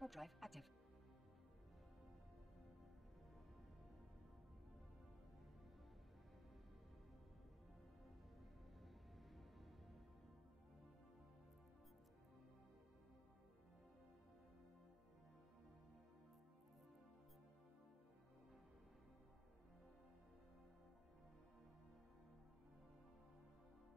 Warp drive active.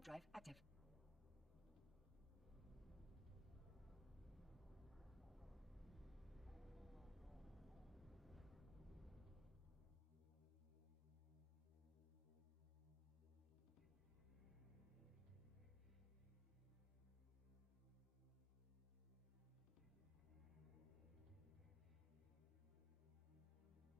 Drive active.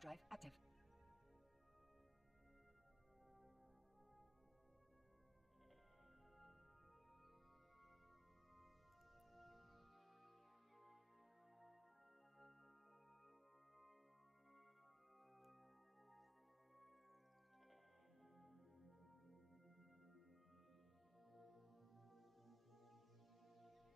drive active.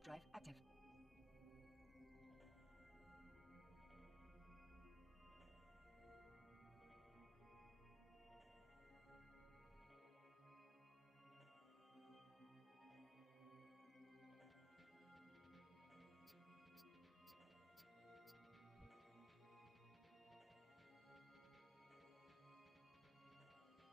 Drive active.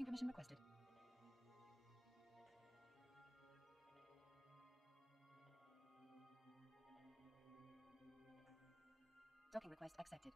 Docking permission requested. Docking request accepted.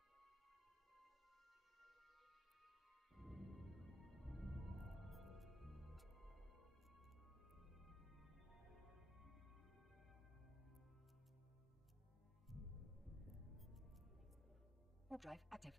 Warp drive active.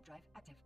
Drive active.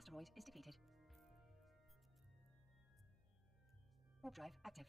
Asteroid is depleted. Warp drive active.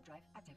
Drive active.